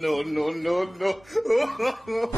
No, no, no, no.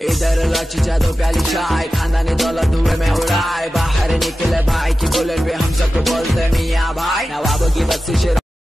इधर लच जादो प्याली चाय खानदानी दौलत हुए में उड़ाए बाहर निकले भाई की बुलेट पे हम सबको बोलते मियाँ भाई नवाबों की बस्ती